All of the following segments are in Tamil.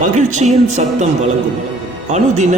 மகிழ்ச்சியின் சத்தம் வழங்கும் அனுதின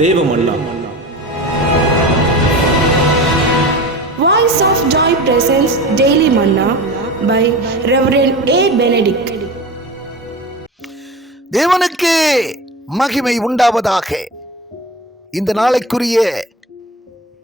தேவமல்லா Voice of Joy presents Daily Manna by Reverend A. Benedict. தேவனுக்கு மகிமை உண்டாவதாக இந்த நாளைக்குரிய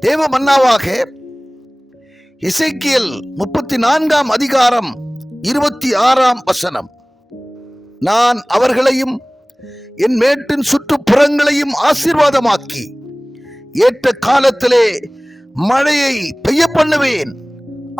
தேவ மன்னாவாக இசைக்கியல் முப்பத்தி நான்காம் அதிகாரம் இருபத்தி ஆறாம் வசனம் நான் அவர்களையும் என் மேட்டின் சுற்றுப்புறங்களையும் ஆசீர்வாதமாக்கி ஏற்ற காலத்திலே மழையை பெய்ய பண்ணுவேன்.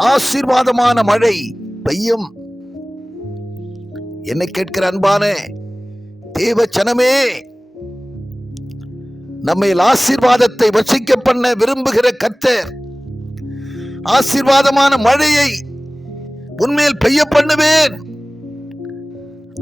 ஆசீர்வாதமான மழை பெய்யும். என்னை கேட்கிற அன்பான தேவ சனமே நம்மை ஆசீர்வாதத்தை வசிக்க பண்ண விரும்புகிற கத்தர் ஆசீர்வாதமான மழையை உண்மையில் பெய்ய பண்ணுவேன்.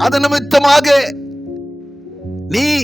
அது நிமித்தமாக நீ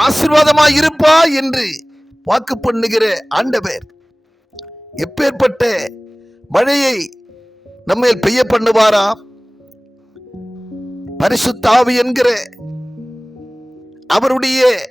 ஆசிர்வாதமாய் இருப்பா என்று வாக்கு பண்ணுகிற ஆண்டவர். எப்பேற்பட்ட மழையை நம்மேல் பெய்ய பண்ணுவாரா? பரிசுத்தாவி என்கிற அவருடைய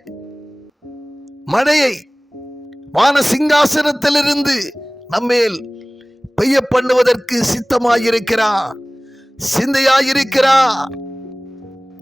மழையை வான சிங்காசனத்திலிருந்து நம்மேல் பெய்ய பண்ணுவதற்கு சித்தமாயிருக்கிறார் சிந்தையாயிருக்கிறார்.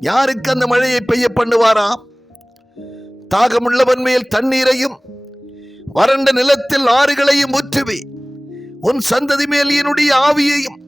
யாருக்கு அந்த மழையை பெய்ய பண்ணுவாராம் தாகமுள்ளவன் மேல் தண்ணீரையும் வறண்ட நிலத்தில் ஆறுகளையும் ஊற்றுவி. உன் சந்ததி மேல் என்னுடைய ஆவியையும்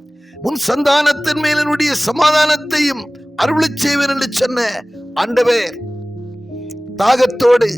உன் சந்தானத்தின் மேல் என்னுடைய சமாதானத்தையும் அருளை செய்வேன் என்று சொன்ன ஆண்டவர் தாகத்தோடு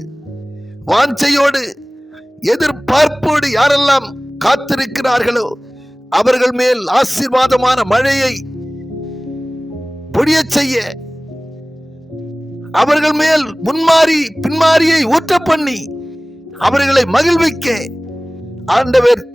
வாஞ்சையோடு எதிர்பார்ப்போடு யாரெல்லாம் காத்திருக்கிறார்களோ அவர்கள் மேல் ஆசீர்வாதமான மழையை பொழியச் செய்ய அவர்கள் மேல் முன்மாறி பின்மாரியை ஊற்ற பண்ணி அவர்களை மகிழ்விக்க ஆண்டவர்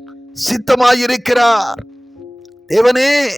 சித்தமாயிருக்கிறார். தேவனே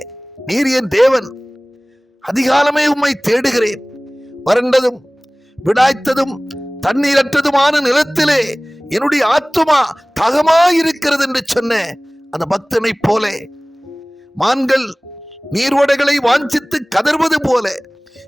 நீர் என் தேவன். அதிகாலமே உம்மை தேடுகிறேன். வறண்டதும் விடாய்த்ததும் தண்ணீரற்றதுமான நிலத்திலே என்னுடைய ஆத்துமா தகமாயிருக்கிறது என்று சொன்ன அந்த பக்தனைப் போல மான்கள் நீர்வடைகளை வாஞ்சித்து கதர்வது போல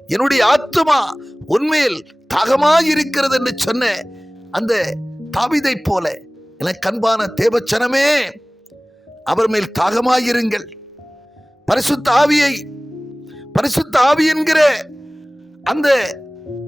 என்னுடைய ஆத்துமா உன்மேல் தகமாயிருக்கிறது என்று சொன்ன அந்த தாவிதை போல எனக்கு அன்பான தேவச்சனமே அவர் மேல் தாகமாயிருங்கள். பரிசுத்த ஆவியை பரிசுத்த ஆவி என்கிற அந்த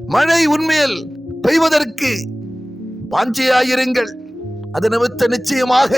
மழை உன்மேல் பெய்வதற்கு வாஞ்சையாயிருங்கள். அது நிமித்த நிச்சயமாக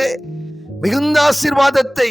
மிகுந்த ஆசீர்வாதத்தை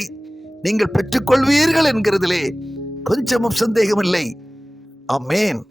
நீங்கள் பெற்றுக்கொள்வீர்கள் என்கிறதிலே கொஞ்சமும் சந்தேகமில்லை. அம்மேன்